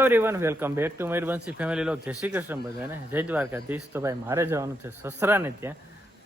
Everyone welcome back to Mayurvanshi family લોક જય શ્રી કૃષ્ણ બધાને. જય દ્વારકાધીશ. તો ભાઈ, મારે જવાનું છે સસરાને ત્યાં.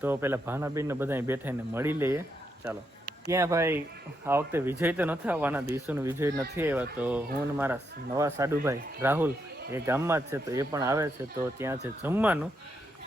તો પેલા ભાનાબીનને બધા બેઠાઈને મળી લઈએ. ચાલો. ત્યાં ભાઈ, આ વખતે વિજય તો નથી આવવાના દિવસોનો વિજય નથી આવ્યા. તો હું ને મારા નવા સાડુભાઈ રાહુલ, એ ગામમાં જ છે, તો એ પણ આવે છે, તો ત્યાં છે જમવાનું.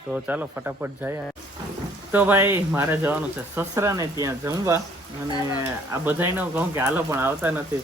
તો ચાલો, ફટાફટ જાય તો ભાઈ, મારે જવાનું છે સસરાને ત્યાં જમવા. અને આ બધાને હું કહું કે હાલો, પણ આવતા નથી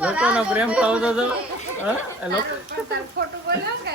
લોકોનો પ્રેમ ખાવતો તો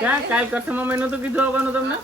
ક્યાં? કાલ કઠમાં મેં નતું કીધું આવવાનું તમને?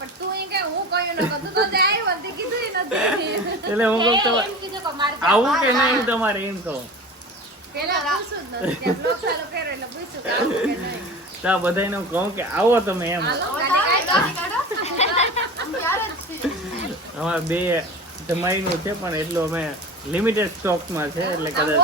એટલે હું કહું તો આવું કે નહીં તમારે એમ કહું. હું કહું કે આવો તમે એમ. અમારે બે જમાઈનું છે પણ એટલું અમે લિમિટેડ સ્ટોકમાં છે એટલે કદાચ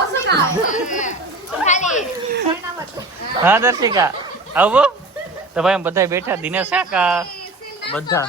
હા દર્શિકા. આવો. તો ભાઈ બધા બેઠા દિનેશ કાકા બધા.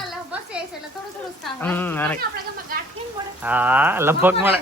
હા લગભગ મળે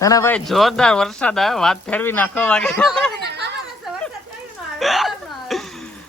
અને ભાઈ જોરદાર વરસાદ આવે વાત ફેરવી નાખો વાગે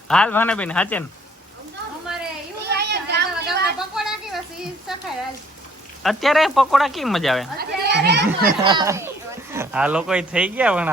હાલ ભાનાબેન હાચે ને? અત્યારે પકોડા કેમ મજા આવે? આ લોકો થઈ ગયા પણ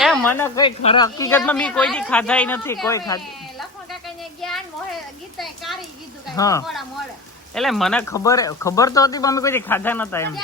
એ મને કઈ ખરા હકીકતમાં મેં કોઈ દી ખાધા ય નથી કોઈ ખાધી હા. એટલે મને ખબર ખબર તો હતી પણ અમે કોઈ ખાધા નતા એમ.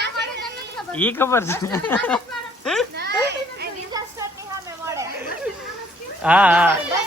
એ ખબર. છે. હા હા.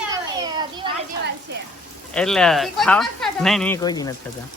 એટલે ખાવ નહીં નહીં કોઈ નથી ખાતા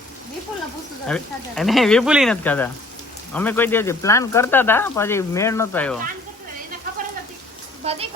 નહીં વિપુલી નથી ખાતા અમે કોઈ દિવસ પ્લાન કરતા હતા પછી મેળ નતો આવ્યો.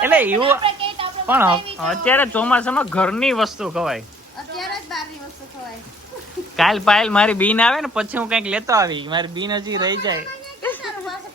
એટલે એવું પણ અત્યારે ચોમાસામાં ઘરની વસ્તુ ખવાય. કાલ પાયલ મારી બીન આવે ને પછી હું કંઈક લેતો આવી. મારી બીન હજી રહી જાય.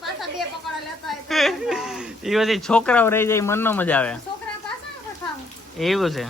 પાછા એ બધી છોકરાઓ રહી જાય મનનો મજા આવે. એવું છે.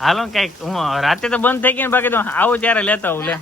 હાલો કંઈક હું રાતે તો બંધ થઈ ગઈ ને બાકી તો આવું ત્યારે લેતા આવું લે.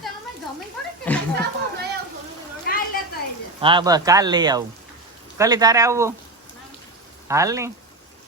હા બસ કાલ લઈ આવું. કલી તારે આવવું? હાલની?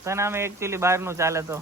તને અમે એકચ્યુઅલી બહારનું ચાલે તો.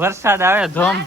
વરસાદ આવે ધોમ.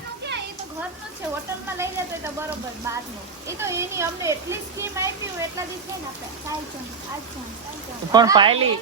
પણ પાયલી.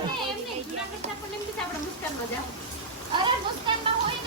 અરે મુસ્કાનમાં હોય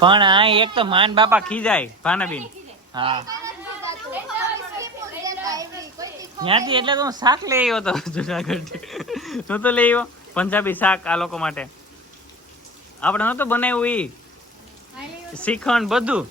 પણ આ એક તો માન બાપા ખીજાય ભાનાબીન. હા. ત્યાંથી એટલે તો હું શાક લઈ આવ્યો હતો જુનાગઢ શું તો લઈ આવ્યો? પંજાબી શાક આ લોકો માટે. આપણે નહોતું બનાવ્યું ઈ. શ્રીખંડ બધું.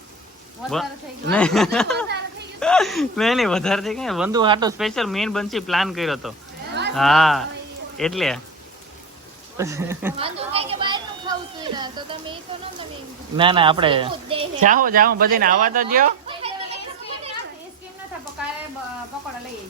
ગયું. નહીં વધારે થઈ ગયું. નહીં વધારે થઈ ગઈ વંદુ હાટો સ્પેશિયલ મેન બંચી પ્લાન કર્યો હતો હા એટલે. ને, ન આપણે. જાઓ જાઓ બધાને આવા તો આવી.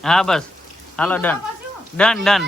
હા બસ. હાલો ડન. Done done.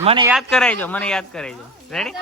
મને યાદ કરાવજો મને યાદ કરાવજો રેડી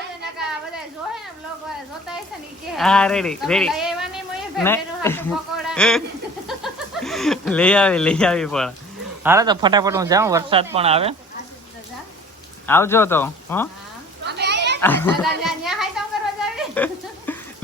હા રેડી રેડી. લઈ આવી લઈ આવી પણ. હાલો તો ફટાફટ હું જાઉં વરસાદ પણ આવે. આવજો તો હં.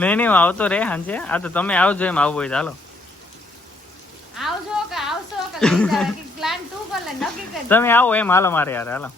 નહીં નહીં હું આવતો રે હાંજે. આ તો તમે આવજો એમ આવવું હોય ચાલો આવજો કે આવશો કે પ્લાન તું કર નક્કી કર તમે આવો એમ હાલો મારે યાર હાલો.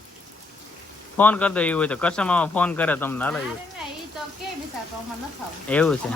ફોન કરી દો એવું હોય તો કસ્ટમરમાં ફોન કરે તમને હાલો એવું. એવું છે.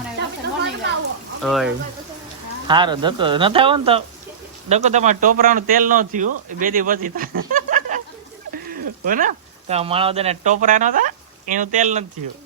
ઓય. સારું દકો નથી આવો ને તો. દકો તમારે ટોપરાનું તેલ ન થયું એ બે દી પછી. હોય ને? તો બધાને ટોપરા નતા એનું તેલ નથી થયું.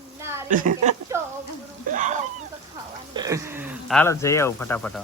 હાલો જઈ આવું ફટાફટ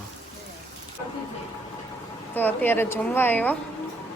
તો અત્યારે જમવા આવ્યા.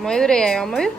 મયુરે આવ્યા મયુર?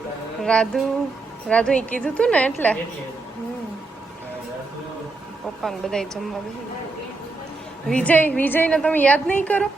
રાધુ રાધુ એ કીધું તું ને એટલે. પપ્પા ને બધા જમવા બેસી વિજય વિજય ને તમે યાદ નહીં કરો?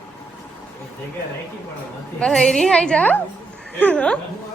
બસ એ રિહાઈ જા હો.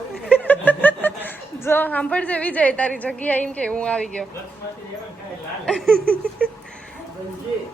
જો સાંભળજે વિજય તારી જગ્યા એમ કે હું આવી ગયો.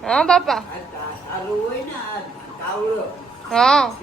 હા બાપા. હા.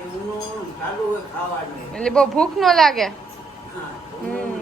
એટલે બહુ ભૂખ ન લાગે. હમ.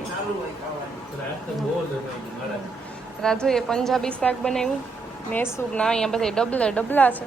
રાધુ એ પંજાબી શાક બનાવ્યું. મેસૂબ ના અહીંયા બધા ડબલા ડબલા છે.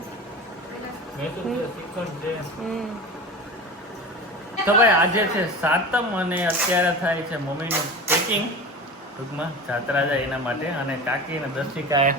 હમ. તો ભાઈ આજે છે સાતમ અને અત્યારે થાય છે મમ્મીનું પેકિંગ ટૂંકમાં જાત્રા જાય એના માટે અને કાકી અને દર્શિકાએ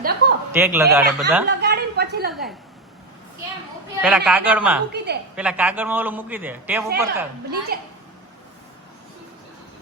ટેગ લગાડે બધા. પછી લગાડ. પેલા કાગળમાં મૂકી દે. પેલા કાગળમાં ઓલું મૂકી દે. ટેપ ઉપર કર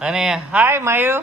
અને હાય માયુ.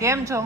કેમ છો?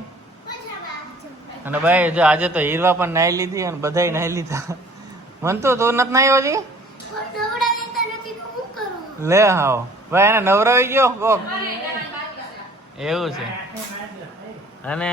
અને ભાઈ જો આજે તો હીરવા પણ નાઈ લીધી અને બધાય નાઈ લીધા. મન તો તું નથી નાયો હજી? લે હાવ ભાઈ, એને નવરાવી ગયો કોક? એવું છે. અને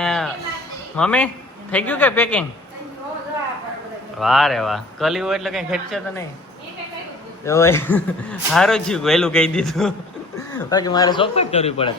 મમ્મી, થઈ ગયું કે પેકિંગ વાહ રે વાહ. કલી હોય એટલે કઈ ખેંચશે તો નહીં. સારું થયું, વહેલું કહી દીધું. બાકી મારે શોપિંગ કરવી પડે.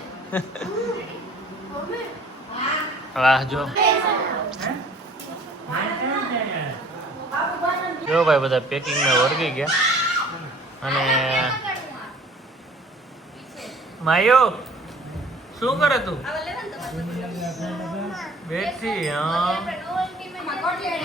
વાહ, જો. જો ભાઈ, બધા પેકિંગમાં વળગી ગયા. અને માયો શું કરે તું? બેઠી હા.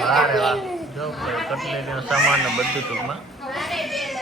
વાહ જો કટલેરીનો સામાન ને બધું ટૂંકમાં.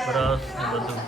બ્રશ ને બધું.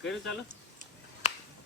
કર્યું ચાલો?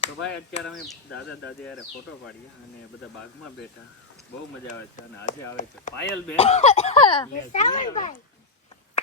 તો ભાઈ અત્યારે અમે દાદા દાદી યારે ફોટો પાડીએ અને બધા બાગમાં બેઠા. બહુ મજા આવે છે અને આજે આવે છે. પાયલ બેન.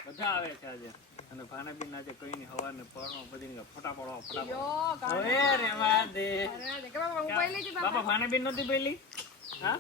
બધા આવે છે આજે. અને ભાનાબેન આજે કઈ નહીં હવાને પરણો બધી ફોટા પડો ફોટા હવે રેવા દે બાપા ભાનાબેન નહોતી પેલી હા?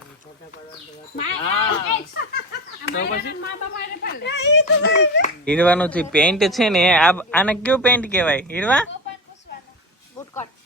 હીરવાનું થી પેન્ટ છે ને આ આને કયો પેન્ટ કહેવાય? હીરવા?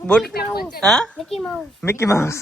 બુટ હા? મિકી માઉસ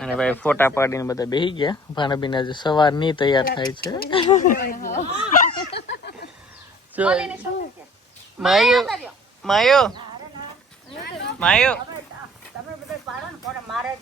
અને ભાઈ ફોટા પાડીને બધા બેહી ગયા. ભાનાબીન આજે સવારની તૈયાર થાય છે. માયો. માયો માયો.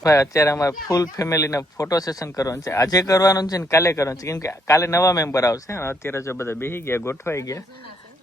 ભાઈ અત્યારે અમારે ફૂલ ફેમિલીના ફોટો સેશન કરવાનું છે. આજે કરવાનું છે ને કાલે કરવાનું છે. કેમ કે કાલે નવા મેમ્બર આવશે. અત્યારે જો બધા બેસી ગયા ગોઠવાઈ ગયા.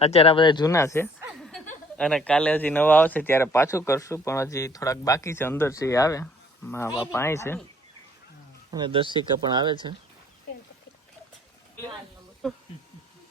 અત્યારે આ બધા જૂના છે. અને કાલે હજી નવા આવશે ત્યારે પાછું કરશું. પણ હજી થોડાક બાકી છે. અંદર છે એ આવે. મા બાપ અહીં છે. અને દર્શિકા પણ આવે છે.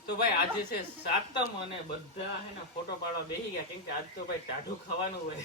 તો ભાઈ આજે છે સાતમ અને બધા હે ને ફોટો પાડવા બેસી ગયા. કેમ કે આજ તો ભાઈ ટાઢું ખાવાનું હોય.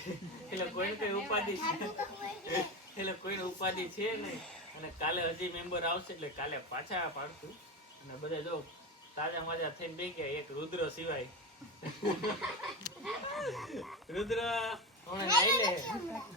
એટલે કોઈને કઈ ઉપાધિ છે. એટલે કોઈને ઉપાધિ છે નહીં. અને કાલે હજી મેમ્બર આવશે એટલે કાલે પાછા પાડશું. અને બધા જો તાજા માજા થઈને બે ગયા. એક રુદ્ર સિવાય. રુદ્ર, હમણાં નાઈ લે.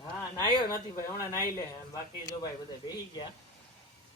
હા, નાયો નથી ભાઈ, હમણાં નાઈ લે. બાકી જો ભાઈ બધા બેસી ગયા.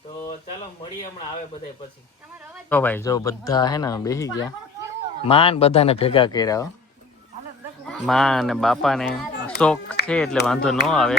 તો ચાલો, મળીએ હમણાં આવે બધા પછી. તો ભાઈ જો બધા હે ને બેસી ગયા. માં બધાને ભેગા કર્યા. માં અને બાપાને શોખ છે એટલે વાંધો ન આવે.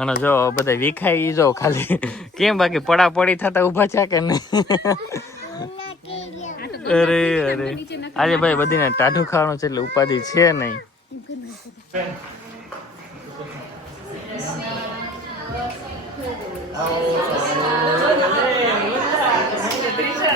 અને જો બધા વિખાઈ ઈ જો ખાલી. કેમ બાકી પડા પડી થતા ઊભા છે કે નહીં? અરે અરે. આજે ભાઈ બધીને ટાઢું ખાવાનું છે એટલે ઉપાધિ છે નહીં.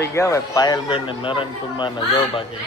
આવી ગયા હોય પાયલબેન ને નરન કુમાર ને જો બાકી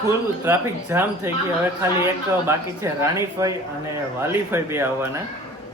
ફૂલ ટ્રાફિક જામ થઈ ગઈ. હવે ખાલી એક બાકી છે રાણીફાઈ અને વાલીફાઈ બે આવવાના.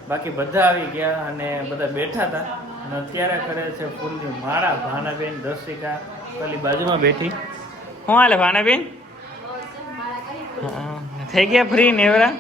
બાકી બધા આવી ગયા અને બધા બેઠા હતા. અને અત્યારે કરે છે ફૂલની માળા. ભાનાબેન, દર્શિકા પેલી બાજુમાં બેઠી. શું હાલે ભાનાબેન? થઈ ગયા ફ્રી નેવરા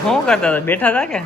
શું કરતા હતા? બેઠા હતા કે?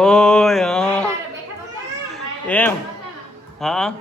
ઓય. એમ? હા.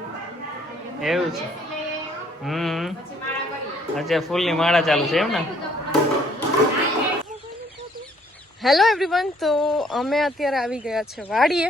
એવું છે. હમ. અચ્છા ફૂલની માળા ચાલુ છે એમ ને? હેલો એવરીવન તો અમે અત્યારે આવી ગયા છે વાડીએ,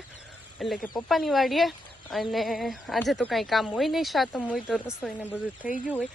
એટલે કે પપ્પાની વાડીએ, અને આજે તો કાંઈ કામ હોય નહીં, સાતમ હોય તો રસોઈ ને બધું થઈ ગયું હોય.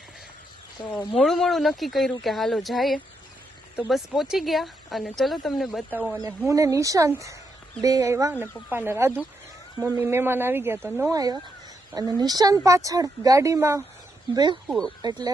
તો મોડું મોડું નક્કી કર્યું કે હાલો જઈએ. તો બસ પહોંચી ગયા, અને ચલો તમને બતાવો, અને હું ને નિશાંત બે આવ્યા, અને પપ્પા ને રાધુ. મમ્મી મહેમાન આવી ગયા તો ન આવ્યા. અને નિશાંત પાછળ ગાડીમાં બેહવું એટલે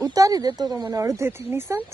ઉતારી દેતો તો મને અડધેથી નિશાંત.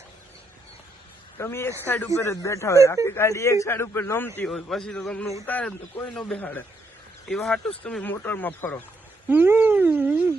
તમે એક સાઈડ ઉપર જ બેઠા હોય. આખી ગાડી એક સાઈડ ઉપર નમતી હોય. પછી તો તમને ઉતારે તો કોઈ ન બેહાડે. એવા હાટું જ તમે મોટરમાં ફરો. હમ.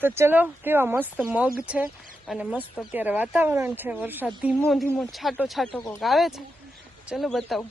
તો ચલો કેવા મસ્ત મગ છે અને મસ્ત અત્યારે વાતાવરણ છે. વરસાદ ધીમો ધીમો છાટો છાટો કોક આવે છે. ચલો બતાવું.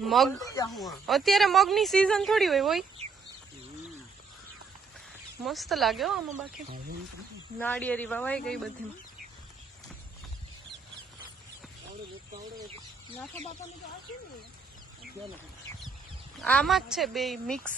મગ. અત્યારે મગની સીઝન થોડી હોય હોય. મસ્ત લાગે હો આમાં બાકી. નાળિયેરી વાવાઈ ગઈ બધી. આમાં જ છે બે મિક્સ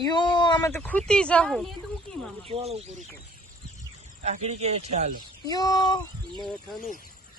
યો આમાં તો ખૂતી જાહો. આખડી કે એટલે યો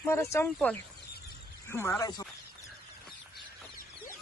મારા ચંપલ. મારા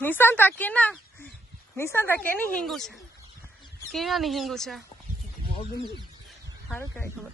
નિશાંત કેના? નિશાંતા કેની હિંગુ છે? કેવાની હિંગુ છે? સારું કહેવાય ખબર.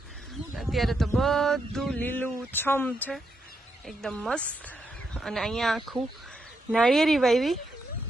અત્યારે તો બધું લીલું, છમ છે. એકદમ મસ્ત. અને અહીંયા આખું નાળિયેરી વાવી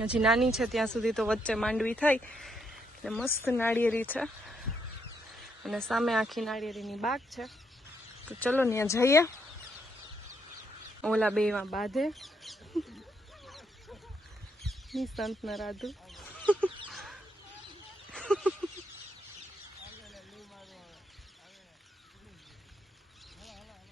હજી નાની છે ત્યાં સુધી તો વચ્ચે માંડવી થાય એટલે મસ્ત નાળિયેરી છે. અને સામે આખી નાળિયેરીની બાગ છે. તો ચલો ત્યાં જઈએ. ઓલા બેમાં બાંધે. નિશાંત ના રાધુ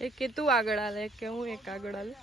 એક કે તું આગળ આલે કે હું એક આગળ આલે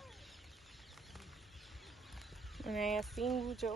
અને અહીંયા સીંગું જો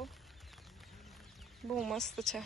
બહુ મસ્ત છે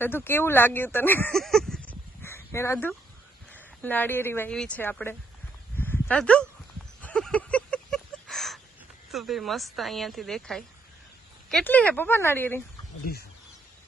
રાધુ કેવું લાગ્યું તને એ રાધુ નાળિયેરી વાવી છે આપણે રાધુ તો ભાઈ મસ્ત અહીંયાથી દેખાય. કેટલી છે પપ્પા નાળિયેરી?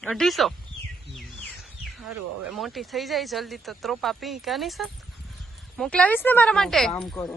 અઢીસો. સારું હવે મોટી થઈ જાય જલ્દી તો ત્રોપા પી કે નહીં સર? મોકલાવીશ ને મારા માટે? કામ કરો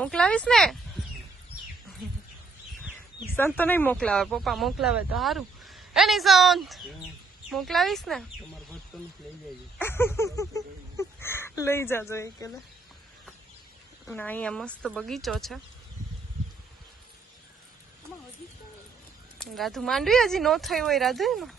મોકલાવીશ ને? નિશાંત તો નહીં મોકલાવે પપ્પા મોકલાવે તો સારું એ નિશાંત મોકલાવીશ ને? લઈ જાજો. એ કે ના અહીંયા મસ્ત બગીચો છે. રાધુ માંડવી હજી નો થઈ હોય રાધુ એમાં.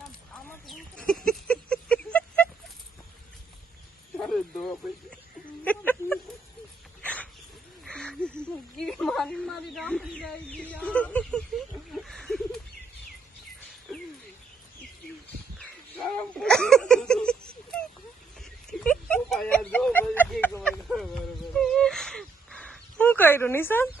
શું કર્યું નિશાંત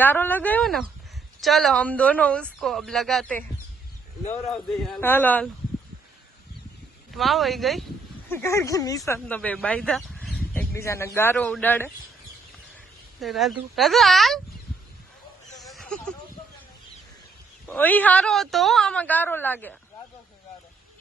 ગારો લગાવ્યો ને? ચલો હમ દોનો ઉસકો લગાતે. નવરાવ હાલો. હાલો વાવ હોય ગઈ. કારણ કે નિશાન તો બે બાયધા એકબીજાને ગારો ઉડાડે. રાધુ રાધુ હાલ. ઓય હારો હતો આમાં ગારો લાગે.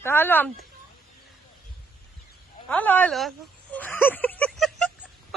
હાલો આમથી હાલો હાલો હાલો.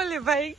ઓલી ભાઈ.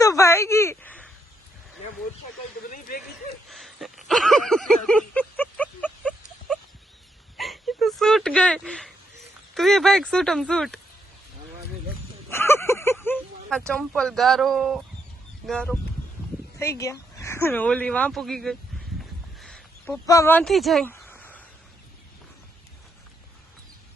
ઈ તો ભાઈ મેં મોટરસાઇકલ તો નહીં ભેગી છે એ તો સૂટ ગઈ તું એ ભાઈ સૂટ આમ સૂટ આ ચંપલ ગારો ગારો થઈ ગયા. અને ઓલી વાં પૂગી ગઈ. પપ્પા માંથી જાય.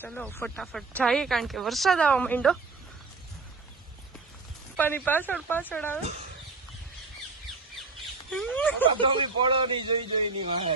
ચલો, ફટાફટ જઈએ કારણ કે વરસાદ આવવા માંડ્યો. પપ્પાની પાછળ પાછળ આવે તમે પડો નહીં જોઈ જોઈ ની વાહે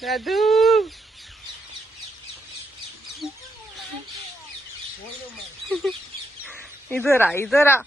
દાદુ इधर आ इधर आ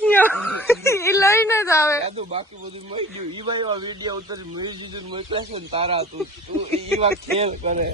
એ લઈને જ આવે યાદો બાકી બધું મળી ગયું ઈ ભાઈ એવા વિડીયો ઉતર મેં જીજુ મોકલે છે ને તારા તું તું ઈ વાત ખેલ કરે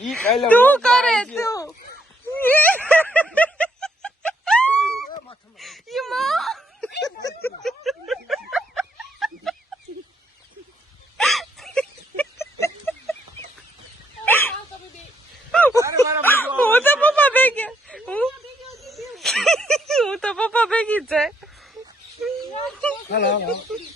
ઈ પહેલા તું કરે તું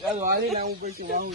જાય વાળી હું પછી વાહું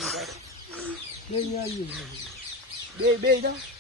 બે બે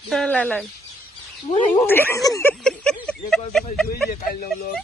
ચાલ લાલ એક વાર જોઈ લે કાલનો vlog.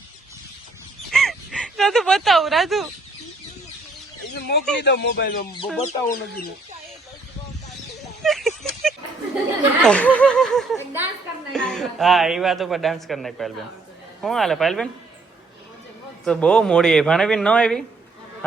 રાજુ બતાવું રાજુ. એટલે મોકલી દો મોબાઈલમાં. બતાવું નથી હા એ વાત ઉપર ડાન્સ કરી નાખ પાયલબેન. શું હાલે પાયલબેન? તો બહુ મોડી આવી. ભાણેબીન ન આવી?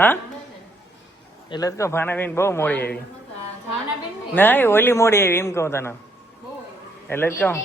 હા? એટલે જ કહું ભાણાબેન બહુ મોડી આવી. ના એ ઓલી મોડી આવી એમ કહું તને. એટલે જ કહું.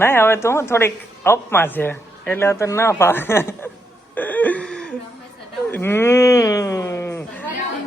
નહીં હવે તો હું થોડીક અપમાં છે એટલે હવે તો ન ફાવે હમ.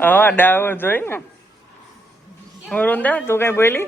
હા ડાવો જોઈ ને. હું વૃંદા તું કઈ બોલી?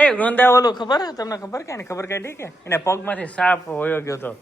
એ વૃંદા ઓલું ખબર? તમને ખબર કે ખબર ખબર દે કે? એને પગમાંથી સાપ હોયો ગયો તો.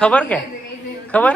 ખબર કે? ખબર?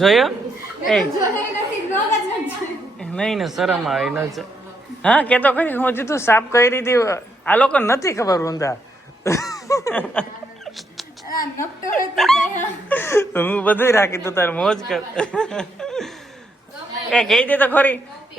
જોયો? એ નહીં ને શરમ આવે ન હા કેતો ખરી હું જીતું સાફ કઈ રીતે આ લોકો નથી ખબર ઊંધા. હું બધું રાખી તું તારે મોજ કર. એ કહી દે તો ખરી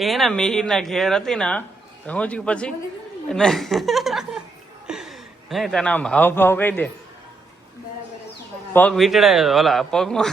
એના મિહિર ના ઘેર હતી ને તો હું જ પછી? નહીં. તને આમ હાવ ભાવ કહી દે. પગ વીટડાયો ઓલા પગમાં.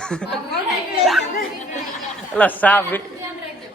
ઓલા સાપ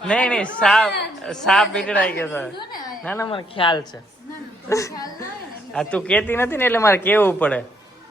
નહીં નહીં, સાપ સાપ વીટડાઈ ગયો તો. ના ના, મને ખ્યાલ છે. આ તું કેતી નથી ને એટલે મારે કેવું પડે?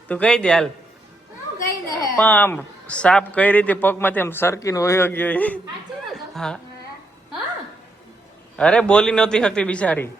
તું કહી દે હાલ. પણ આમ સાપ કઈ રીતે પગમાંથી આમ સરકીને વયો ગયો હા. અરે બોલી નહોતી શકતી બિચારી.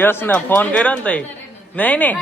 યશ ને ફોન કર્યો ને તઈ? નહીં નહીં.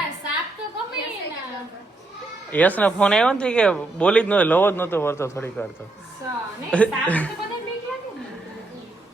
યશ ને ફોન આવ્યો ને કે બોલી જ નહોતો, લવો જ નહોતો વળતો થોડીક વાર તો.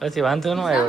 પછી વાંધો ન આવ્યો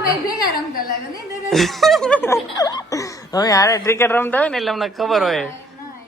હવે હારે ક્રિકેટ રમતા હોય ને એટલે અમને ખબર હોય.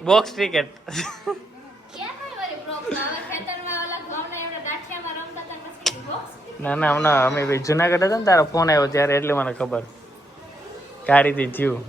બોક્સ ક્રિકેટ ના ના હમણાં અમે ભાઈ જુનાગઢ હતા ને તારો ફોન આવ્યો ત્યારે એટલે મને ખબર. કારીથી થયું.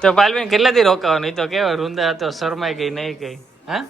તો પાલબેન કેટલા દી રોકાવાનું? નહીં તો કેવા રૂંદા તો શરમાઈ ગઈ નહીં ગઈ. હા?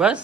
બસ?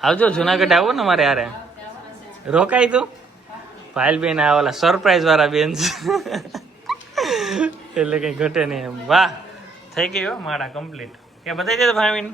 આવજો જુનાગઢ આવો ને મારે યારે રોકાય તું પાયલબેન આ ઓલા સરપ્રાઈઝ વાળા બેન એટલે કઈ ઘટે નહીં વાહ થઈ ગઈ હો મારા કમ્પ્લીટ કે બતાવી દે ભાવીન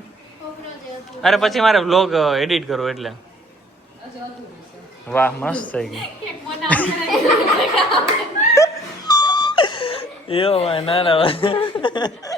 અરે પછી મારે વ્લોગ એડિટ કરવો એટલે વાહ મસ્ત થઈ ગઈ એવો ભાઈ ના ના ભાઈ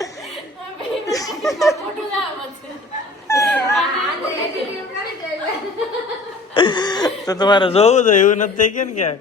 તો તમારે જોવું તો એવું નથી થઈ ગયું ને ક્યાંક?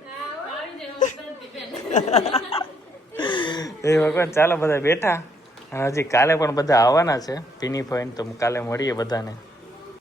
એ ભગવાન ચાલો બધા બેઠા. અને હજી કાલે પણ બધા આવવાના છે. પીની ફોઈન તો કાલે મળીએ બધાને.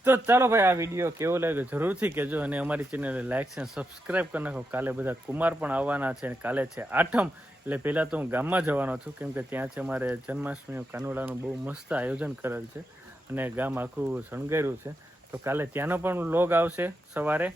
તો ચાલો ભાઈ આ વીડિયો કેવો લાગ્યો જરૂરથી કહેજો અને અમારી ચેનલને લાઈક છે સબસ્ક્રાઈબ કરી નાખો. કાલે બધા કુમાર પણ આવવાના છે અને કાલે છે આઠમ. એટલે પહેલાં તો હું ગામમાં જવાનો છું કેમ કે ત્યાં છે અમારે જન્માષ્ટમી કાનુડાનું બહુ મસ્ત આયોજન કરેલ છે અને ગામ આખું શણગાર્યું છે. તો કાલે ત્યાંનો પણ લોગ આવશે સવારે.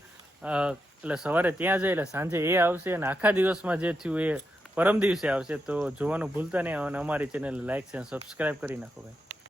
એટલે સવારે ત્યાં જઈ, એટલે સાંજે એ આવશે અને આખા દિવસમાં જે થયું એ પરમ દિવસે આવશે. તો જોવાનું ભૂલતા નહીં અને અમારી ચેનલ લાઇક છે સબસ્ક્રાઈબ કરી નાખો ભાઈ.